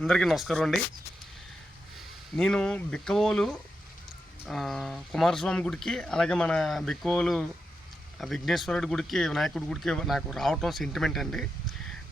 అందరికీ నమస్కారం అండి. నేను బిక్కవోలు కుమారస్వామి గుడికి అలాగే మన బిక్కవోలు ఆ విఘ్నేశ్వరుడి గుడికి వినాయకుడి గుడికి నాకు రావటం సెంటిమెంట్ అండి.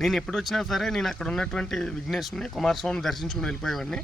నేను ఎప్పుడు వచ్చినా సరే నేను అక్కడ ఉన్నటువంటి విఘ్నేశ్వరుని కుమారస్వామిని దర్శించుకుని వెళ్ళిపోయేవాడిని.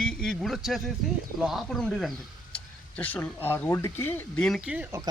ఈ ఈ గుడి వచ్చేసేసి లోపల ఉండేదండి. జస్ట్ ఆ రోడ్డుకి దీనికి ఒక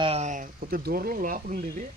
కొద్ది దూరంలో లోపల ఉండేది.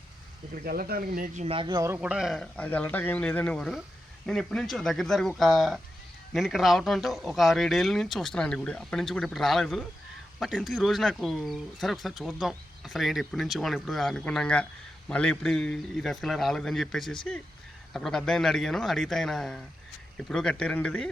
ఇక్కడికి వెళ్ళటానికి మీకు నాకు ఎవరు కూడా అది వెళ్ళటానికి ఏం లేదనేవారు. నేను ఎప్పటి నుంచో దగ్గర దగ్గర ఒక నేను ఇక్కడ రావటం అంటే ఒక ఆరేడేళ్ళ నుంచి చూస్తున్నాను గుడి. అప్పటి నుంచి కూడా ఇప్పుడు రాలేదు. బట్ ఎందుకు ఈరోజు నాకు సరే ఒకసారి చూద్దాం. అసలు ఏంటి ఎప్పటి నుంచి మనం ఎప్పుడు అనుకున్నాగా మళ్ళీ ఇప్పుడు ఈ దశలో రాలేదని చెప్పేసి అక్కడ పెద్ద ఆయన అడిగాను. అడిగితే ఆయన ఎప్పుడో కట్టారండి ఇది.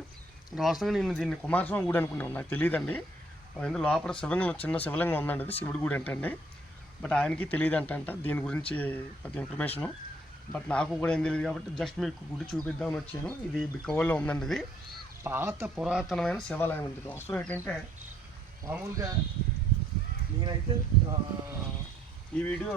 వాస్తవంగా నేను దీన్ని కుమారస్వామి గుడి అనుకున్నాను. నాకు తెలియదండి. అందులో లోపల శివలింగం చిన్న శివలింగం ఉందండి అది శివుడి గుడి అంటండి. బట్ ఆయనకి తెలియదు అంట దీని గురించి పెద్ద ఇన్ఫర్మేషను. బట్ నాకు కూడా ఏం తెలియదు కాబట్టి జస్ట్ మీకు గుడి చూపిద్దామని వచ్చాను. ఇది బిక్కవోల్లో ఉందండి ఇది పాత పురాతనమైన శివాలయం అండి ఇది అవసరం ఏంటంటే మామూలుగా నేనైతే ఈ వీడియో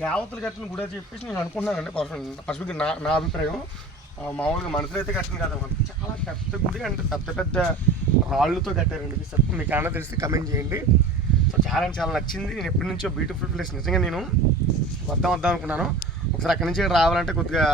దేవతలు కట్టిన గుడి అని చెప్పేసి నేను అనుకుంటున్నానండి. పసిపికి నా నా అభిప్రాయం. మామూలుగా మనుషులు అయితే కట్టిన కదా. చాలా పెద్ద గుడి అంటే పెద్ద పెద్ద రాళ్ళతో కట్టారండి. ఇది మీకు ఏమైనా తెలిస్తే కమెంట్ చేయండి. సో చాలా అంటే చాలా నచ్చింది. నేను ఎప్పటి నుంచో బ్యూటిఫుల్ ప్లేస్ నిజంగా నేను వద్దాం వద్దాం అనుకున్నాను. ఒకసారి అక్కడి నుంచి ఇక్కడ రావాలంటే కొద్దిగా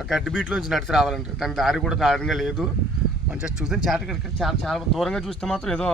ఆ గడ్డి బీట్లోంచి నడిచి రావాలంటే. దాని దారి కూడా దారుణంగా లేదు. మంచిగా చూసిన చాట ఇక్కడ చాలా చాలా దూరంగా చూస్తే మాత్రం ఏదో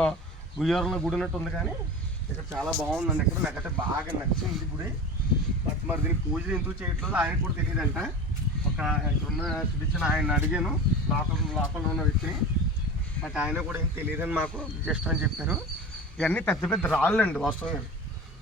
గుయ్యారంలో గుడి ఉన్నట్టు ఉంది కానీ ఇక్కడ చాలా బాగుందండి. ఇక్కడ నాకైతే బాగా నచ్చింది గుడి. బట్ మరి దీనికి పూజలు ఎందుకు చేయట్లేదు ఆయనకు కూడా తెలియదంట. ఒక ఇక్కడున్న చూపించిన ఆయన అడిగాను. లోపల లోపల ఉన్న వ్యక్తిని. బట్ ఆయన కూడా ఏం తెలియదని మాకు జస్ట్ అని చెప్పారు. ఇవన్నీ పెద్ద పెద్ద రాళ్ళు అండి వాస్తవంగా.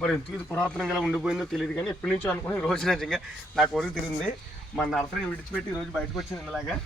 మరి ఎందుకు ఇది పురాతనంగా ఉండిపోయిందో తెలియదు కానీ ఎప్పటి నుంచో అనుకుని ఈ రోజు నిజంగా నాకు వరకు తిరిగింది మన నర్సరీ విడిచిపెట్టి ఈ రోజు బయటకు వచ్చింది ఇలాగా.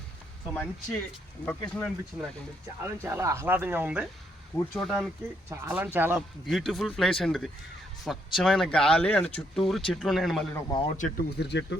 సో మంచి లొకేషన్ అనిపించింది నాకు చాలా చాలా ఆహ్లాదంగా ఉంది. కూర్చోవడానికి చాలా చాలా బ్యూటిఫుల్ ప్లేస్ అండి ఇది. స్వచ్ఛమైన గాలి అండ్ చుట్టూరు చెట్లు ఉన్నాయండి. మళ్ళీ ఒక మామిడి చెట్టు ఉసిరి చెట్టు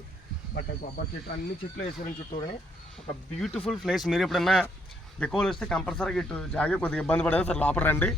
బట్ కొబ్బరి చెట్టు అన్ని చెట్లు వేసారని చుట్టూరుని. ఒక బ్యూటిఫుల్ ప్లేస్ మీరు ఎప్పుడన్నా బికోలు వస్తే కంపల్సరీగా ఇటు జాగే కొద్దిగా ఇబ్బంది పడేది సార్ లోపల రండి.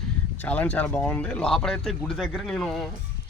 చాలా చాలా బాగుంది. లోపలైతే గుడి దగ్గర నేను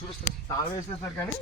చూస్తాను తాళం వేసేసారు కానీ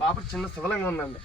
లోపల చిన్న శివలింగం ఉందండి.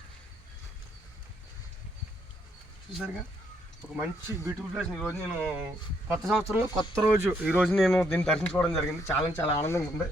చూసారుగా? ఒక మంచి బ్యూటిఫుల్ ప్లేస్ ఈరోజు నేను కొత్త సంవత్సరంలో కొత్త రోజు ఈరోజు నేను దీన్ని దర్శించుకోవడం జరిగింది. చాలా చాలా ఆనందంగా ఉంది.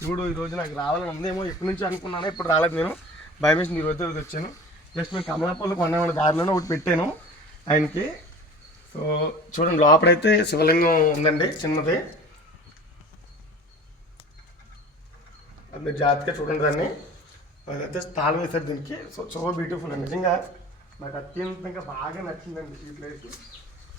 ఇప్పుడు ఈరోజు నాకు రావాలని ఉందేమో ఎప్పటి నుంచి అనుకున్నానో. ఇప్పుడు రాలేదు నేను. భయం వేసి ఈ రోజు రోజు వచ్చాను. జస్ట్ మేము కమలాపల్లి కొన్నామని దారిలోనే ఒకటి పెట్టాను ఆయనకి. సో చూడండి లోపలైతే శివలింగం ఉందండి చిన్నది. అది మీరు జాగ్రత్తగా చూడండి దాన్ని అదైతే తాళం వేశారు దీనికి సో సో బ్యూటిఫుల్ అండి నిజంగా నాకు అత్యంతంగా బాగా నచ్చిందండి ఈ ప్లేస్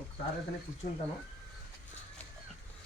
ఒకసారి అయితే నేను కూర్చుంటాను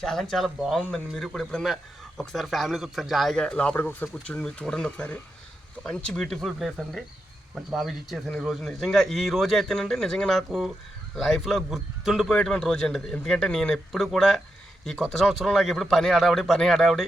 చాలా చాలా బాగుందండి మీరు కూడా ఎప్పుడన్నా ఒకసారి ఫ్యామిలీతో ఒకసారి జాయిగా లోపలికి ఒకసారి కూర్చోండి మీరు చూడండి ఒకసారి మంచి బ్యూటిఫుల్ ప్లేస్ అండి మంచి బాగా విజిట్ చేశాను ఈ రోజు నిజంగా ఈ రోజు అయితేనంటే నిజంగా నాకు లైఫ్లో గుర్తుండిపోయేటువంటి రోజు అండి ఎందుకంటే నేను ఎప్పుడు కూడా ఈ కొత్త సంవత్సరం నాకు ఎప్పుడు పని హడావుడి పని హడావుడి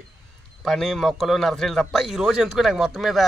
పని మొక్కలు నర్సరీలు తప్ప ఈరోజు ఎందుకు నాకు మొత్తం మీద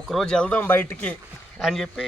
ఒకరోజు వెళ్దాం బయటికి అని చెప్పి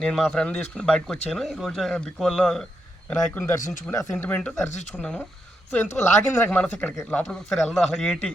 నేను మా ఫ్రెండ్ తీసుకుని బయటకు వచ్చాను. ఈరోజు బిక్వల్లో వినాయకుడిని దర్శించుకుని ఆ సెంటిమెంట్ దర్శించుకున్నాను. సో ఎందుకో లాగింది నాకు మనసు ఇక్కడికి. లోపలికి ఒకసారి వెళ్దాం అలా ఏటి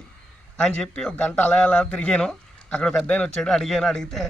అని చెప్పి ఒక గంట అలా అలా తిరిగాను. అక్కడ పెద్ద ఆయన వచ్చాడు అడిగాను అడిగితే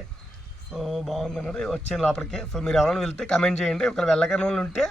సో బాగుందన్నది వచ్చాను లోపలికి. సో మీరు ఎవరైనా వెళ్తే కమెంట్ చేయండి. ఒకవేళ వెళ్ళకని వాళ్ళు ఉంటే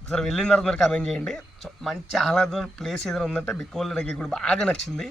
ఒకసారి వెళ్ళిన తర్వాత మీరు కమెంట్ చేయండి. సో మంచి ఆహ్లాదం ప్లేస్ ఏదైనా ఉందంటే బిక్కోల్ నాకు కూడా బాగా నచ్చింది.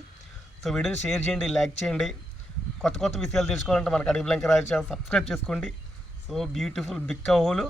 సో వీడియోని షేర్ చేయండి లైక్ చేయండి. కొత్త కొత్త విషయాలు తెలుసుకోవాలంటే మనకు అడిగి బ్లంక రాజు ఛానల్ సబ్స్క్రైబ్ చేసుకోండి. సో బ్యూటిఫుల్ బిక్క హోలు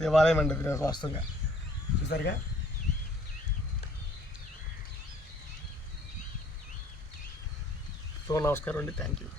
శివాలయం అండి వాస్తవంగా. చూసారుగా? సో నమస్కారం అండి. Thank you.